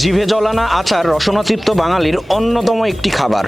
জিভে জলানা আচার রসনাতৃপ্ত বাঙালির অন্যতম একটি খাবার।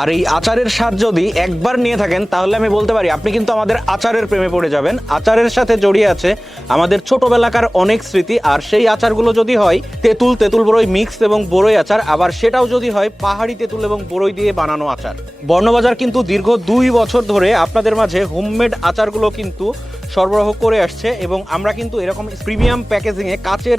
আর এই আচারের স্বাদ যদি একবার নিয়ে থাকেন, তাহলে আমি বলতে পারি, আপনি কিন্তু আমাদের আচারের প্রেমে পড়ে যাবেন। আচারের সাথে জড়িয়ে আছে আমাদের ছোটবেলাকার অনেক স্মৃতি, আর সেই আচারগুলো যদি হয়, তেঁতুল তেঁতুল বড়ই মিক্স এবং বড়ই আচার, আবার সেটাও যদি হয়, পাহাড়ি তেঁতুল এবং বড়ই দিয়ে বানানো আচার। বর্ণবাজার কিন্তু দীর্ঘ দুই বছর ধরে আপনাদের মাঝে হোমমেড আচারগুলো কিন্তু সরবরাহ করে আসছে এবং আমরা কিন্তু এরকম প্রিমিয়াম প্যাকেজিংয়ে কাচের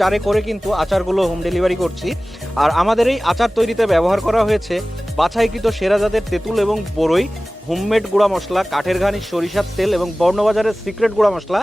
জারে করে কিন্তু আচারগুলো হোম ডেলিভারি করছি। আর আমাদের এই আচার তৈরিতে ব্যবহার করা হয়েছে বাছাইকৃত সেরা জাতের তেঁতুল এবং বড়ই হোমমেড গুঁড়া মশলা, কাঠের ঘানি, সরিষার তেল এবং বর্ণবাজারের সিক্রেট গুঁড়া মশলা।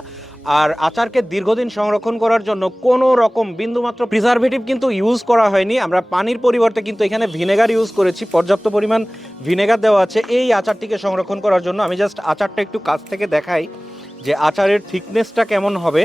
আর আচারকে দীর্ঘদিন সংরক্ষণ করার জন্য কোনো রকম বিন্দুমাত্র প্রিজারভেটিভ কিন্তু ইউজ করা হয়নি। আমরা পানির পরিবর্তে কিন্তু এখানে ভিনেগার ইউজ করেছি। পর্যাপ্ত পরিমাণ ভিনেগার দেওয়া আছে। এই আচারটিকে সংরক্ষণ করার জন্য আমি জাস্ট আচারটা একটু কাছ থেকে দেখাই। যে আচারের থিকনেসটা কেমন হবে?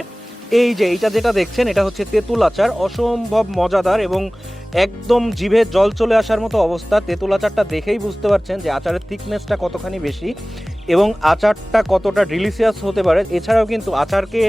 এই যে, এইটা যেটা দেখছেন, এটা হচ্ছে তেঁতুল আচার। অসম্ভব মজাদার এবং একদম জিভে জল চলে আসার মতো অবস্থা। তেঁতুল আচারটা দেখেই বুঝতে পারছেন যে আচারের থিকনেসটা কতখানি বেশি এবং আচারটা কতটা ডিলিশিয়াস হতে পারে। এছাড়াও কিন্তু আচারকে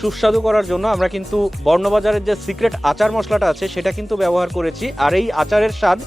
সুস্বাদু করার জন্য আমরা কিন্তু বর্ণবাজারের যে সিক্রেট আচার মশলাটা আছে, সেটা কিন্তু ব্যবহার করেছি। আর এই আচারের স্বাদ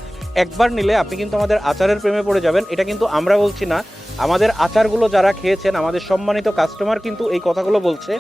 একবার নিলে আপনি কিন্তু আমাদের আচারের প্রেমে পড়ে যাবেন। এটা কিন্তু আমরা বলছি না। আমাদের আচারগুলো যারা খেয়েছেন, আমাদের সম্মানিত কাস্টমার কিন্তু এই কথাগুলো বলছে।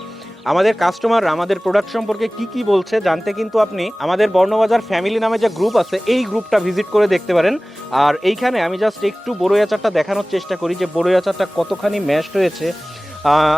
আমাদের কাস্টমাররা আমাদের প্রোডাক্ট সম্পর্কে কি কি বলছে জানতে কিন্তু আপনি আমাদের বর্ণবাজার ফ্যামিলি নামে যে গ্রুপ আছে, এই গ্রুপটা ভিজিট করে দেখতে পারেন। আর এইখানে আমি জাস্ট একটু বড়ই আচারটা দেখানোর চেষ্টা করি যে বড়ই আচারটা কতখানি ম্যাশড হয়েছে।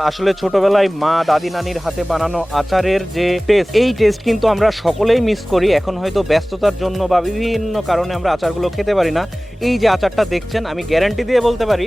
আসলে ছোটবেলায় মা, দাদি, নানির হাতে বানানো আচারের যে টেস্ট এই টেস্ট কিন্তু আমরা সকলেই মিস করি। এখন হয়তো ব্যস্ততার জন্য বা বিভিন্ন কারণে আমরা আচারগুলো খেতে পারি না। এই যে আচারটা দেখছেন, আমি গ্যারান্টি দিয়ে বলতে পারি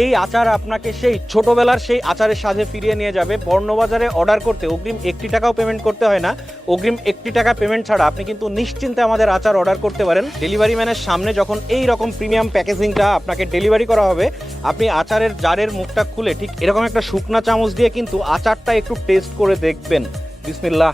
এই আচার আপনাকে সেই ছোটবেলার সেই আচারের সাথে ফিরিয়ে নিয়ে যাবে। বর্ণবাজারে অর্ডার করতে অগ্রিম একটি টাকাও পেমেন্ট করতে হয় না। অগ্রিম একটি টাকা পেমেন্ট ছাড়া আপনি কিন্তু নিশ্চিন্তে আমাদের আচার অর্ডার করতে পারেন। ডেলিভারি ম্যানের সামনে যখন এই রকম প্রিমিয়াম প্যাকেজিংটা আপনাকে ডেলিভারি করা হবে, আপনি আচারের জারের মুখটা খুলে ঠিক এরকম একটা শুকনা চামচ দিয়ে কিন্তু আচারটা একটু টেস্ট করে দেখবেন। বিসমিল্লাহ।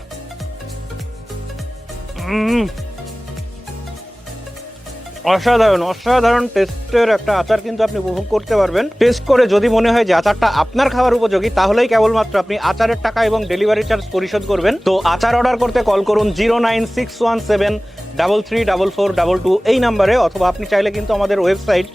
অসাধারণ অসাধারণ টেস্টের একটা আচার কিন্তু আপনি উপভোগ করতে পারবেন। টেস্ট করে যদি মনে হয় যে আচারটা আপনার খাবার উপযোগী, তাহলেই কেবলমাত্র আপনি আচারের টাকা এবং ডেলিভারি চার্জ পরিশোধ করবেন। তো আচার অর্ডার করতে কল করুন zero nine six one seven double three double four double two এই নাম্বারে অথবা আপনি চাইলে কিন্তু আমাদের website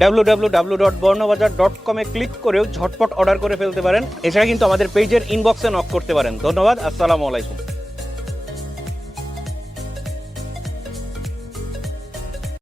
W W W dot Barnabazar dot কমে ক্লিক করেও ঝটপট অর্ডার করে ফেলতে পারেন। এছাড়া কিন্তু আমাদের পেজের ইনবক্সে নক করতে পারেন। ধন্যবাদ, আসসালামু আলাইকুম।